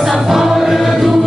nossa fora do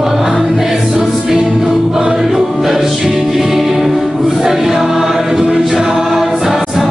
după ani de suspin, după luptă și timp, gustă iar dulceața sa.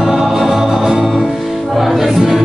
Poate-ți